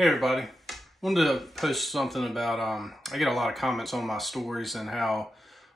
Hey everybody, wanted to post something about um, I get a lot of comments on my stories and how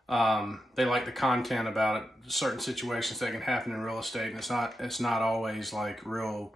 um, they like the content about it, certain situations that can happen in real estate and it's not it's not always like real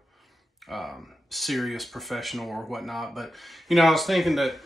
um, serious professional or whatnot but you know I was thinking that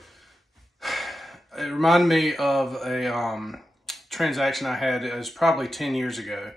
it reminded me of a um, transaction I had it was probably 10 years ago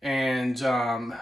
and um,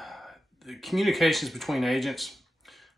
the communications between agents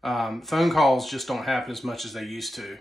um, phone calls just don't happen as much as they used to.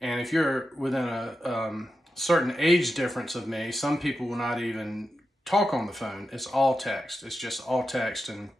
And if you're within a um, certain age difference of me, some people will not even talk on the phone. It's all text. It's just all text. And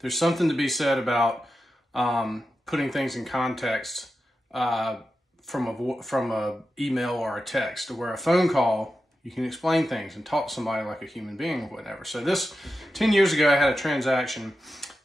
there's something to be said about um, putting things in context uh, from a from a email or a text, where a phone call you can explain things and talk to somebody like a human being or whatever. So this 10 years ago, I had a transaction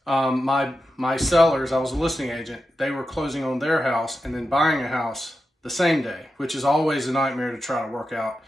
um, my my sellers, I was a listing agent. They were closing on their house and then buying a house the same day, which is always a nightmare to try to work out.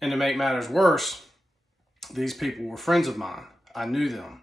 And to make matters worse, these people were friends of mine. I knew them,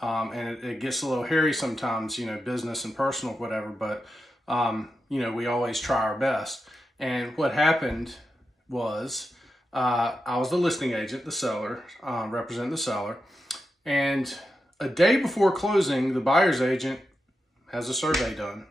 um, and it, it, gets a little hairy sometimes, you know, business and personal, whatever. But um, you know, we always try our best. And what happened was, uh, I was the listing agent, the seller, uh, represent the seller, and a day before closing, the buyer's agent has a survey done.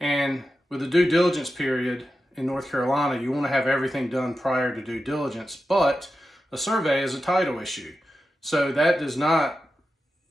And with the due diligence period in North Carolina, you want to have everything done prior to due diligence, but a survey is a title issue. So that does not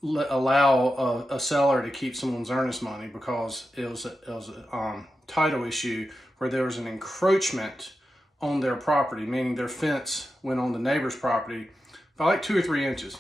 allow a, a seller to keep someone's earnest money because it was a, it was a um, title issue where there was an encroachment on their property, meaning their fence went on the neighbor's property by like two or three inches.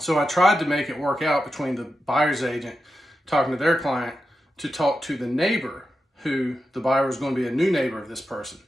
So I tried to make it work out between the buyer's agent talking to their client to talk to the neighbor who the buyer was going to be a new neighbor of this person.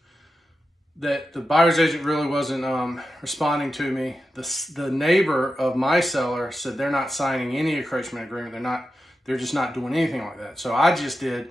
That the buyer's agent really wasn't um, responding to me. The, the neighbor of my seller said they're not signing any encroachment agreement. They're not, they're just not doing anything like that. So I just did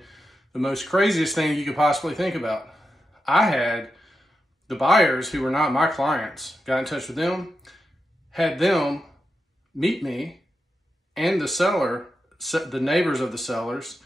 the most craziest thing you could possibly think about. I had the buyers who were not my clients, got in touch with them, had them meet me and the seller, the neighbors of the sellers,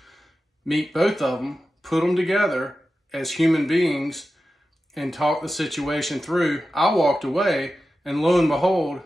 meet both of them, put them together as human beings and talk the situation through. I walked away and lo and behold,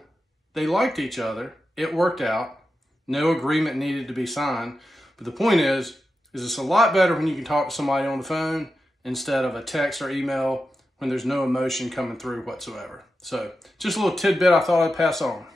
they liked each other. It worked out. No agreement needed to be signed. But the point is, is it's a lot better when you can talk to somebody on the phone instead of a text or email when there's no emotion coming through whatsoever. So just a little tidbit I thought I'd pass on.